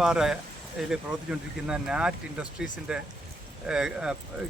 പാറയിൽ പ്രവർത്തിച്ചുകൊണ്ടിരിക്കുന്ന നാറ്റ് ഇൻഡസ്ട്രീസിന്റെ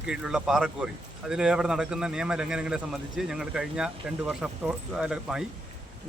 കീഴിലുള്ള പാറക്കോറി. അതിൽ അവിടെ നടക്കുന്ന നിയമലംഘനങ്ങളെ സംബന്ധിച്ച് ഞങ്ങൾ കഴിഞ്ഞ രണ്ട് വർഷത്തോളമായി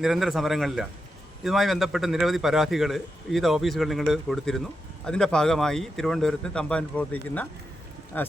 നിരന്തര സമരങ്ങളിലാണ്. ഇതുമായി ബന്ധപ്പെട്ട് നിരവധി പരാതികൾ വിവിധ ഓഫീസുകൾ നിങ്ങൾ കൊടുത്തിരുന്നു. അതിന്റെ ഭാഗമായി തിരുവനന്തപുരത്ത് തമ്പാൻ പ്രവർത്തിക്കുന്ന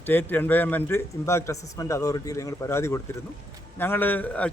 സ്റ്റേറ്റ് എൻവയോൺമെന്റ് ഇമ്പാക്റ്റ് അസസ്മെന്റ് അതോറിറ്റിയിൽ ഞങ്ങൾ പരാതി കൊടുത്തിരുന്നു. ഞങ്ങൾ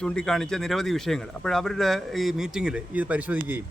ചൂണ്ടിക്കാണിച്ച നിരവധി വിഷയങ്ങൾ അപ്പോൾ അവരുടെ ഈ മീറ്റിങ്ങിൽ ഇത് പരിശോധിക്കുകയും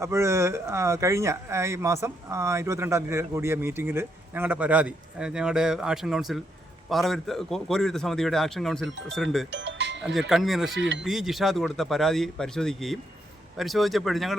അപ്പോൾ കഴിഞ്ഞ ഈ മാസം ഇരുപത്തിരണ്ടാം തീയതി കൂടിയ മീറ്റിങ്ങിൽ ഞങ്ങളുടെ പരാതി ഞങ്ങളുടെ ആക്ഷൻ കൗൺസിൽ പാറവിരുത്ത കോരിവിരുത്ത സമിതിയുടെ action council president convener Shri D Jishad കൊടുത്ത പരാതി പരിശോധിക്കുകയും പരിശോധിച്ചപ്പോൾ ഞങ്ങൾ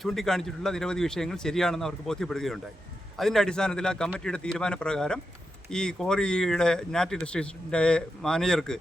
ചൂണ്ടിക്കാണിച്ചിട്ടുള്ള നിരവധി വിഷയങ്ങൾ ശരിയാണെന്ന് അവർക്ക് ബോധ്യപ്പെടുകയുണ്ടായി. അതിന്റെ അടിസ്ഥാനത്തിൽ ആ കമ്മിറ്റിയുടെ തീരുമാനപ്രകാരം ഈ കോറിയുടെ നാറ്റ് ഇൻഡസ്ട്രീസിന്റെ മാനേജർക്ക്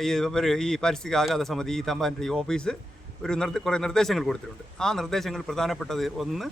ഈ ഈ പാരിസ്ഥിതിക ആഘാത സമിതി ഈ തമ്പാന്റെ ഓഫീസ് ഒരു നിർദ്ദ കുറേ നിർദ്ദേശങ്ങൾ കൊടുത്തിട്ടുണ്ട്. ആ നിർദ്ദേശങ്ങൾ പ്രധാനപ്പെട്ടത് ഒന്ന്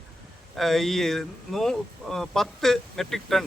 ഈ നൂ പത്ത് മെട്രിക് ടൺ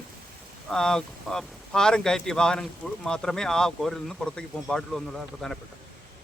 ഭാരം കയറ്റിയ വാഹനം മാത്രമേ ആ കോരിൽ നിന്ന് പുറത്തേക്ക് പോകാൻ പാടുള്ളൂ എന്നുള്ളതാണ് പ്രധാനപ്പെട്ട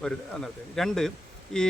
ഒരു നിർദ്ദേശം രണ്ട് ഈ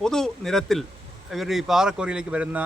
പൊതു നിരത്തിൽ ഇവർ ഈ പാറക്കോറിയിലേക്ക് വരുന്ന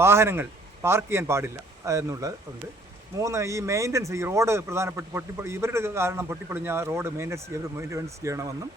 വാഹനങ്ങൾ പാർക്ക് ചെയ്യാൻ പാടില്ല എന്നുള്ളത് ഉണ്ട്. മൂന്ന് ഈ മെയിന്റനൻസ് ഈ റോഡ് പ്രധാനപ്പെട്ട് പൊട്ടിപ്പൊ ഇവരുടെ കാരണം പൊട്ടിപ്പൊളിഞ്ഞ റോഡ് മെയിന്റനൻസ് ഇവർ മെയിന്റനൻസ് ചെയ്യണമെന്നും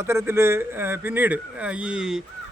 അത്തരത്തിൽ പിന്നീട് ഈ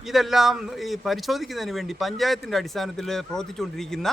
ഇതെല്ലാം ഈ പരിശോധിക്കുന്നതിന് വേണ്ടി പഞ്ചായത്തിന്റെ അടിസ്ഥാനത്തിൽ പ്രവർത്തിച്ചുകൊണ്ടിരിക്കുന്ന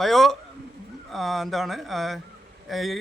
ബയോ എന്താണ്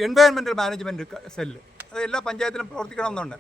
എൻവയൺമെന്റൽ മാനേജ്മെന്റ് സെല്ല്. അത് എല്ലാ പഞ്ചായത്തിലും പ്രവർത്തിക്കണമെന്നുണ്ട്.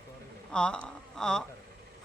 ആ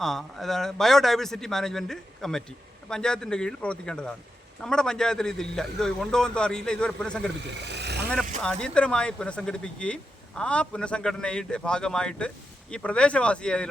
ആ അതാണ് ബയോഡൈവേഴ്സിറ്റി മാനേജ്മെന്റ് കമ്മിറ്റി. പഞ്ചായത്തിന്റെ കീഴിൽ പ്രവർത്തിക്കേണ്ടതാണ്. നമ്മുടെ പഞ്ചായത്തിൽ ഇതില്ല. ഇത് ഉണ്ടോ എന്തോ അറിയില്ല. ഇതുവരെ പുനഃസംഘടിപ്പിച്ചില്ല. അങ്ങനെ അടിയന്തരമായി പുനഃസംഘടിപ്പിക്കുകയും ആ പുനഃസംഘടനയുടെ ഭാഗമായിട്ട് ഈ പ്രദേശവാസിയെ അതിൽ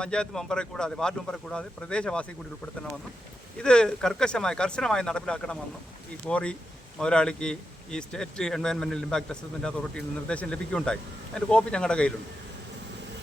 പഞ്ചായത്ത് മെമ്പറെ കൂടാതെ വാർഡ് മെമ്പറെ കൂടാതെ പ്രദേശവാസിയെ കൂടി ഉൾപ്പെടുത്തണമെന്നും ഇത് കർക്കശമായി കർശനമായി നടപ്പിലാക്കണമെന്നും ഈ കോറി മുതലാളിക്ക് ഈ സ്റ്റേറ്റ് എൻവയോൺമെന്റൽ ഇമ്പാക്ട് അസസ്മെന്റ് അതോറിറ്റിയിൽ നിന്ന് നിർദ്ദേശം ലഭിക്കുകയുണ്ടായി. അതിന്റെ കോപ്പി ഞങ്ങളുടെ കയ്യിലുണ്ട്.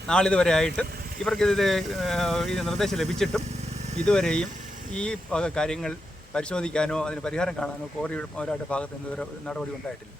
നാളിതുവരെ ആയിട്ട് ഇവർക്കിത് ഈ നിർദ്ദേശം ലഭിച്ചിട്ടും ഇതുവരെയും ഈ കാര്യങ്ങൾ പരിശോധിക്കാനോ അതിന് പരിഹാരം കാണാനോ കോറിയുടെ മുതലാളിയുടെ ഭാഗത്ത് നിന്ന് നടപടി ഉണ്ടായിട്ടില്ല.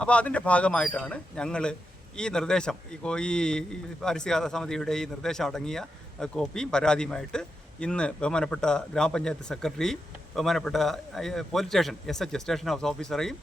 അപ്പോൾ അതിന്റെ ഭാഗമായിട്ടാണ് ഞങ്ങൾ ഈ നിർദ്ദേശം ഈ ഈ പാരിസ്ഥിതിക സമിതിയുടെ ഈ നിർദ്ദേശം അടങ്ങിയ കോപ്പിയും പരാതിയുമായിട്ട് ഇന്ന് ബഹുമാനപ്പെട്ട ഗ്രാമപഞ്ചായത്ത് സെക്രട്ടറിയും ബഹുമാനപ്പെട്ട police station S H station house ഓഫീസറെയും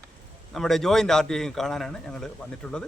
നമ്മുടെ ജോയിന്റ് ആർ ഡിയെയും കാണാനാണ് ഞങ്ങൾ വന്നിട്ടുള്ളത്.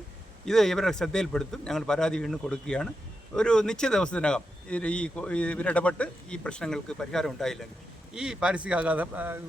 ഇത് ഇവരുടെ ശ്രദ്ധയിൽപ്പെടുത്തും ഞങ്ങൾ പരാതി വീണ്ടും കൊടുക്കുകയാണ്. ഒരു നിശ്ചിത ദിവസത്തിനകം ഈ ഇവരിടപെട്ട് ഈ പ്രശ്നങ്ങൾക്ക് പരിഹാരം ഉണ്ടായില്ലെങ്കിൽ ഈ പാരിസ്ഥിതികാഘാത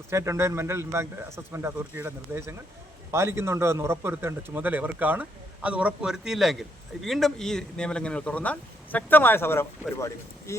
സ്റ്റേറ്റ് എൻവയോൺമെന്റൽ ഇമ്പാക്ട് അസസ്മെന്റ് അതോറിറ്റിയുടെ നിർദ്ദേശങ്ങൾ പാലിക്കുന്നുണ്ടോ എന്ന് ഉറപ്പുവരുത്തേണ്ട ചുമതല ഇവർക്കാണ്. അത് ഉറപ്പുവരുത്തിയില്ലെങ്കിൽ വീണ്ടും ഈ നിയമലംഘനങ്ങൾ തുറന്നാൽ ശക്തമായ സമര പരിപാടികൾ ഈ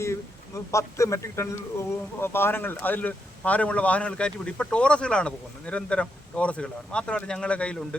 പത്ത് മെട്രിക് ടൺ വാഹനങ്ങൾ അതിൽ ഭാരമുള്ള വാഹനങ്ങൾ കയറ്റിവിടും. ഇപ്പോൾ ടോറസുകളാണ് പോകുന്നത്. നിരന്തരം ടോറസുകളാണ്. മാത്രമല്ല ഞങ്ങളുടെ കയ്യിലുണ്ട്.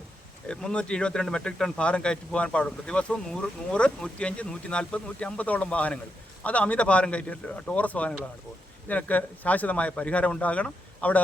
മുന്നൂറ്റി എഴുപത്തിരണ്ട് മെട്രിക് ടൺ ഭാരം കയറ്റി പോകാൻ പാടുള്ളൂ ദിവസവും നൂറ് നൂറ് നൂറ്റിയഞ്ച് നൂറ്റി നാൽപ്പത് നൂറ്റി അമ്പതോളം വാഹനങ്ങൾ. അത് അമിത ഭാരം കയറ്റി ടോറസ് വാഹനങ്ങളാണ് പോകുന്നത്. ഇതിനൊക്കെ ശാശ്വതമായ പരിഹാരം ഉണ്ടാകണം. അവിടെ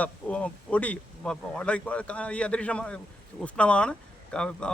പൊടി വളരെ ഈ അന്തരീക്ഷം ഉഷ്ണമാണ്.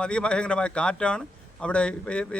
അതിഭയങ്കരമായ കാറ്റാണ്. അവിടെ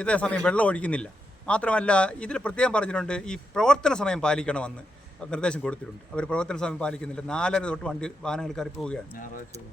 ഇതേ സമയം വെള്ളം ഒഴിക്കുന്നില്ല. മാത്രമല്ല ഇതിൽ പ്രത്യേകം പറഞ്ഞിട്ടുണ്ട് ഈ പ്രവർത്തന സമയം പാലിക്കണമെന്ന് നിർദ്ദേശം കൊടുത്തിട്ടുണ്ട്. അവർ പ്രവർത്തന സമയം പാലിക്കുന്നില്ല. നാലര തൊട്ട് വണ്ടി വാഹനങ്ങൾ കയറി പോവുകയാണ്.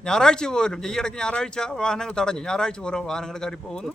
ഞായറാഴ്ച പോലും ഈ ഇടയ്ക്ക് ഞായറാഴ്ച വാഹനങ്ങൾ തടഞ്ഞു. ഞായറാഴ്ച പോലും വാഹനങ്ങൾ കയറി പോകുന്നു.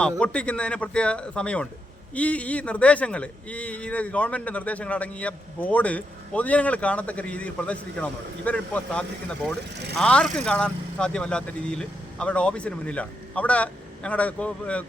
ആ പൊട്ടിക്കുന്നതിന് പ്രത്യേക സമയമുണ്ട്. ഈ ഈ നിർദ്ദേശങ്ങൾ ഈ ഇത് ഗവൺമെന്റ് നിർദ്ദേശങ്ങൾ അടങ്ങിയ ബോർഡ് പൊതുജനങ്ങൾ കാണത്തക്ക രീതിയിൽ പ്രദർശിപ്പിക്കണമെന്നുണ്ട്. ഇവരിപ്പോൾ സ്ഥാപിച്ചിരിക്കുന്ന ബോർഡ് ആർക്കും കാണാൻ സാധ്യമല്ലാത്ത രീതിയിൽ അവരുടെ ഓഫീസിന് മുന്നിലാണ്. അവിടെ ഞങ്ങളുടെ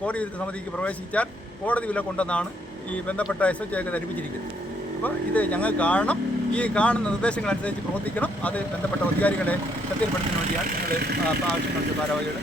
കോടി വിരുദ്ധ സമിതിക്ക് പ്രവേശിച്ചാൽ കോടതി വില കൊണ്ടെന്നാണ് ഈ ബന്ധപ്പെട്ട എസ് എച്ച് ഒക്കെ ധരിപ്പിച്ചിരിക്കുന്നത്. അപ്പോൾ ഇത് ഞങ്ങൾ കാണണം. ഈ കാണുന്ന നിർദ്ദേശങ്ങൾ അനുസരിച്ച് പ്രവർത്തിക്കണം. അത് ബന്ധപ്പെട്ട അധികാരികളെ ശ്രദ്ധയിൽപ്പെടുത്തുന്നതിന് വേണ്ടിയാണ് ഞങ്ങൾ ആവശ്യങ്ങൾക്ക് ഭാരവാഹികളെ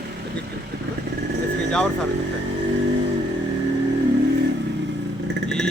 എസ്. കെ ജാവർ സാർ ഈ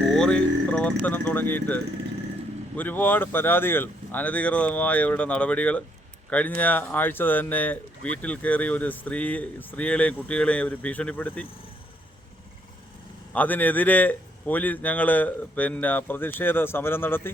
കോറി പ്രവർത്തനം തുടങ്ങിയിട്ട് ഒരുപാട് പരാതികൾ അനധികൃതമായ അവരുടെ നടപടികൾ കഴിഞ്ഞ ആഴ്ച തന്നെ വീട്ടിൽ കയറി ഒരു സ്ത്രീ സ്ത്രീകളെയും കുട്ടികളെയും അവർ ഭീഷണിപ്പെടുത്തി. അതിനെതിരെ പോലീസ് ഞങ്ങൾ പിന്നെ പ്രതിഷേധ സമരം നടത്തി.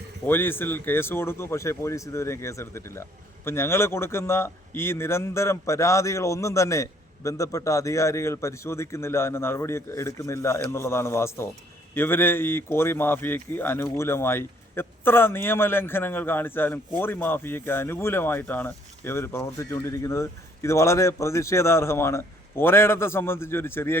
പോലീസിൽ കേസ് കൊടുത്തു പക്ഷേ പോലീസ് ഇതുവരെയും കേസെടുത്തിട്ടില്ല. അപ്പം ഞങ്ങൾ കൊടുക്കുന്ന ഈ നിരന്തരം പരാതികളൊന്നും തന്നെ ബന്ധപ്പെട്ട അധികാരികൾ പരിശോധിക്കുന്നില്ല അതിന് നടപടി എടുക്കുന്നില്ല എന്നുള്ളതാണ് വാസ്തവം. ഇവർ ഈ കോറി മാഫിയയ്ക്ക് അനുകൂലമായി എത്ര നിയമലംഘനങ്ങൾ കാണിച്ചാലും കോറി മാഫിയയ്ക്ക് അനുകൂലമായിട്ടാണ് ഇവർ പ്രവർത്തിച്ചുകൊണ്ടിരിക്കുന്നത്. ഇത് വളരെ പ്രതിഷേധാർഹമാണ്. പോരയിടത്തെ സംബന്ധിച്ച് ഒരു ചെറിയ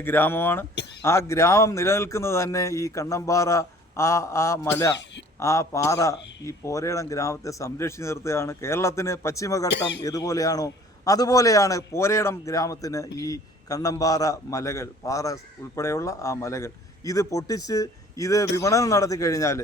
ഗ്രാമമാണ്. ആ ഗ്രാമം നിലനിൽക്കുന്നത് തന്നെ ഈ കണ്ണമ്പാറ ആ ആ മല ആ പാറ ഈ പോരേടം ഗ്രാമത്തെ സംരക്ഷിച്ചു നിർത്തുകയാണ്. കേരളത്തിന് പശ്ചിമഘട്ടം ഇതുപോലെയാണോ അതുപോലെയാണ് പോരേടം ഗ്രാമത്തിന് ഈ കണ്ണമ്പാറ മലകൾ പാറ ഉൾപ്പെടെയുള്ള ആ മലകൾ. ഇത് പൊട്ടിച്ച് ഇത് വിപണനം നടത്തി കഴിഞ്ഞാൽ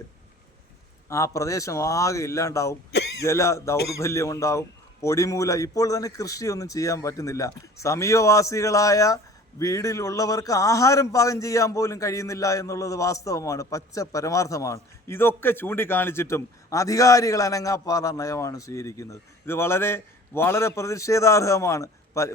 ആ പ്രദേശം ആകെ ഇല്ലാണ്ടാവും. ജല ദൗർബല്യം ഉണ്ടാവും പൊടിമൂല. ഇപ്പോൾ തന്നെ കൃഷിയൊന്നും ചെയ്യാൻ പറ്റുന്നില്ല. സമീപവാസികളായ വീടിലുള്ളവർക്ക് ആഹാരം പാകം ചെയ്യാൻ പോലും കഴിയുന്നില്ല എന്നുള്ളത് വാസ്തവമാണ്. പച്ച പരമാർത്ഥമാണ്. ഇതൊക്കെ ചൂണ്ടിക്കാണിച്ചിട്ടും അധികാരികൾ അനങ്ങാപ്പാറ നയമാണ് സ്വീകരിക്കുന്നത്. ഇത് വളരെ വളരെ പ്രതിഷേധാർഹമാണ്.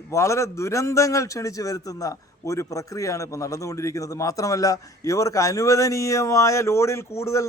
വളരെ ദുരന്തങ്ങൾ ക്ഷണിച്ചു വരുത്തുന്ന ഒരു പ്രക്രിയയാണ് ഇപ്പോൾ നടന്നുകൊണ്ടിരിക്കുന്നത്. മാത്രമല്ല ഇവർക്ക് അനുവദനീയമായ ലോഡിൽ കൂടുതൽ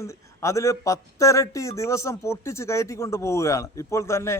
അതിൽ പത്തരട്ടി ദിവസം പൊട്ടിച്ച് കയറ്റിക്കൊണ്ട് പോവുകയാണ്. ഇപ്പോൾ തന്നെ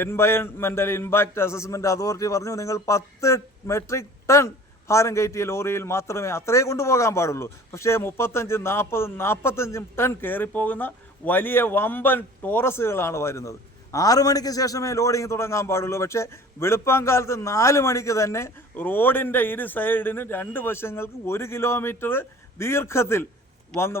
എൻവയൺമെന്റൽ ഇമ്പാക്റ്റ് അസസ്മെന്റ് അതോറിറ്റി പറഞ്ഞു നിങ്ങൾ പത്ത് മെട്രിക് ടൺ ഭാരം കയറ്റിയ ലോറിയിൽ മാത്രമേ അത്രേ കൊണ്ടുപോകാൻ പാടുള്ളൂ. പക്ഷേ മുപ്പത്തഞ്ചും നാൽപ്പതും നാൽപ്പത്തഞ്ചും ടൺ കയറിപ്പോകുന്ന വലിയ വമ്പൻ ടോറസുകളാണ് വരുന്നത്. ആറു മണിക്ക് ശേഷമേ ലോഡിങ് തുടങ്ങാൻ പാടുള്ളൂ. പക്ഷേ വെളുപ്പാങ്കാലത്ത് നാല് മണിക്ക് തന്നെ റോഡിന്റെ ഇരു സൈഡിന് രണ്ട് വശങ്ങൾക്കും ഒരു കിലോമീറ്റർ ദീർഘത്തിൽ വന്ന്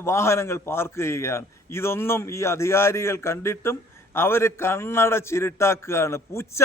വാഹനങ്ങൾ പാർക്ക് ചെയ്യുകയാണ്. ഇതൊന്നും ഈ അധികാരികൾ കണ്ടിട്ടും അവർ കണ്ണടച്ചിരുട്ടാക്കുകയാണ്. പൂച്ച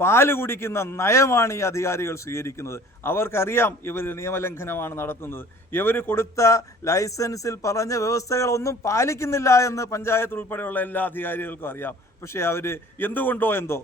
പാൽ കുടിക്കുന്ന നയമാണ് ഈ അധികാരികൾ സ്വീകരിക്കുന്നത്. അവർക്കറിയാം ഇവർ നിയമലംഘനമാണ് നടത്തുന്നത്. ഇവർ കൊടുത്ത ലൈസൻസിൽ പറഞ്ഞ വ്യവസ്ഥകളൊന്നും പാലിക്കുന്നില്ല എന്ന് പഞ്ചായത്ത് ഉൾപ്പെടെയുള്ള എല്ലാ അധികാരികൾക്കും അറിയാം. പക്ഷേ അവർ എന്തുകൊണ്ടോ എന്തോ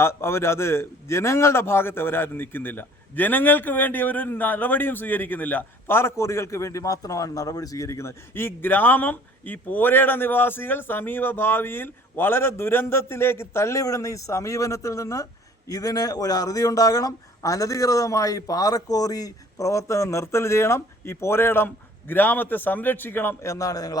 അവരത് ജനങ്ങളുടെ ഭാഗത്ത് അവരാരും നിൽക്കുന്നില്ല. ജനങ്ങൾക്ക് വേണ്ടി അവരൊരു നടപടിയും സ്വീകരിക്കുന്നില്ല. പാറക്കോറികൾക്ക് വേണ്ടി മാത്രമാണ് നടപടി സ്വീകരിക്കുന്നത്. ഈ ഗ്രാമം ഈ പോരേട നിവാസികൾ സമീപ ഭാവിയിൽ വളരെ ദുരന്തത്തിലേക്ക് തള്ളിവിടുന്ന ഈ സമീപനത്തിൽ നിന്ന് ഇതിന് ഒരു അറുതി ഉണ്ടാകണം. അനധികൃതമായി പാറക്കോറി പ്രവർത്തനം നിർത്തൽ ചെയ്യണം. ഈ പോരേടം ഗ്രാമത്തെ സംരക്ഷിക്കണം എന്നാണ് ഞങ്ങൾ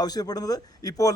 ആവശ്യപ്പെടുന്നത്. ഇപ്പോൾ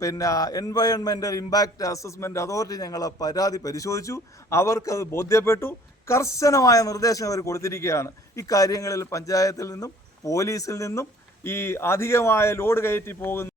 പിന്നെ എൻവയോൺമെന്റൽ ഇമ്പാക്റ്റ് അസസ്മെന്റ് അതോറിറ്റി ഞങ്ങൾ പരാതി പരിശോധിച്ചു. അവർക്കത് ബോധ്യപ്പെട്ടു. കർശനമായ നിർദ്ദേശം അവർ കൊടുത്തിരിക്കുകയാണ്. ഇക്കാര്യങ്ങളിൽ പഞ്ചായത്തിൽ നിന്നും പോലീസിൽ നിന്നും ഈ അധികമായ ലോഡ് കയറ്റി പോകുന്ന